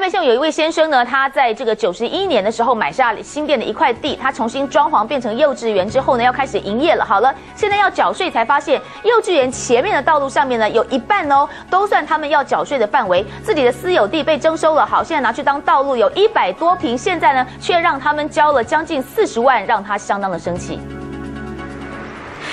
台北县有一位先生呢，他在这个九十一年的时候买下新店的一块地，他重新装潢变成幼稚园之后呢，要开始营业了。好了，现在要缴税，才发现幼稚园前面的道路上面呢，有一半哦，都算他们要缴税的范围，自己的私有地被征收了。好，现在拿去当道路，有一百多平，现在呢，却让他们交了将近四十万，让他相当的生气。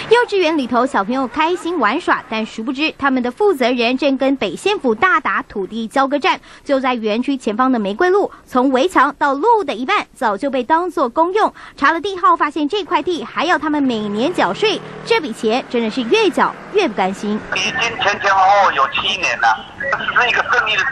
幼稚园里头，小朋友开心玩耍，但殊不知他们的负责人正跟北县府大打土地交割战。就在园区前方的玫瑰路，从围墙到路的一半，早就被当作公用。查了地号，发现这块地还要他们每年缴税，这笔钱真的是越缴越不甘心。已经前前后后有七年了，这是一个生意的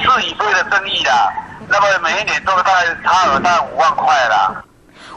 是以费的生意啦。那么每一年都大概差额大概五万块了。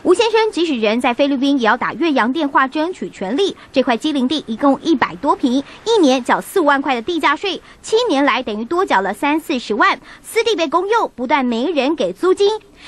吴先生即使人在菲律宾，也要打越洋电话争取权利。这块机灵地一共一百多平，一年缴四五万块的地价税，七年来等于多缴了三四十万。私地被公用，不但没人给租金，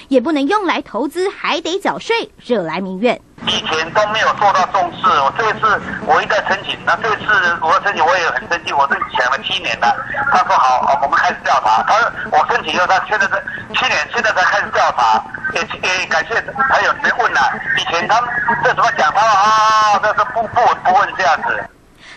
也不能用来投资，还得缴税，惹来民怨。以前都没有受到重视，我这次我一再申请，那这次我申请我也很生气，我是抢了七年的。他说好，我们开始调查。他说我申请以后，他现在是七年，现在才开始调查。也也感谢还有谁问了，以前他们这什么讲话啊，这是不不不问这样子。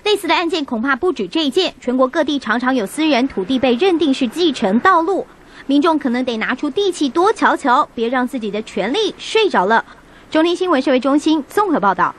类似的案件恐怕不止这一件，全国各地常常有私人土地被认定是继承道路，民众可能得拿出地契多瞧瞧，别让自己的权利睡着了。中天新闻社会中心综合报道。